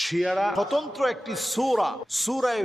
শিয়ারা। স্বতন্ত্র একটি সূরা, সূরায়ে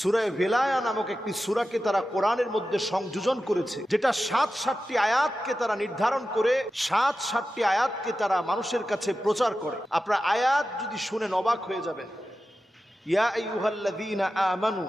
সুরায় নামক একটি সুরাকে তারা কোরআনের মধ্যে সংযোজন করেছে, যেটা সাত সাতটি আয়াতকে তারা নির্ধারণ করে, সাত সাতটি আয়াতকে তারা মানুষের কাছে প্রচার করে। আপনার আয়াত যদি শুনে অবাক হয়ে যাবেন। ইয়া আইয়ুহাল্লাযীনা আমানু,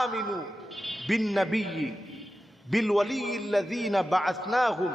আমিনু বিন নাবিয়্যি বিল ওয়ালিয়্যিল্লাযীনা বাআসনাহুম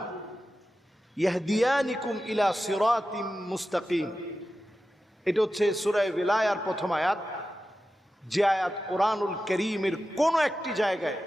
ইয়াহদিয়ানিকুম ইলা সিরাতিম মুস্তাকিম। এটা হচ্ছে সূরায়ে বিলায়ার প্রথম আয়াত। যে আয়াত কোরআনুল করিমের কোন একটি জায়গায়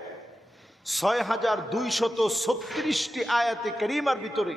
ছয় হাজার দুইশত ছত্রিশটি আয়াতে করিমার ভিতরে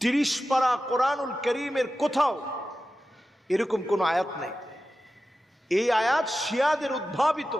তিরিশ পারা কোরআনুল করিমের কোথাও এরকম কোনো আয়াত নেই। এই আয়াত শিয়াদের উদ্ভাবিত।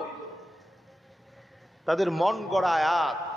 তাদের মন গড়া আয়াত।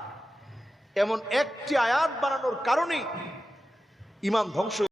এমন একটি আয়াত বানানোর কারণেই ইমান ধ্বংস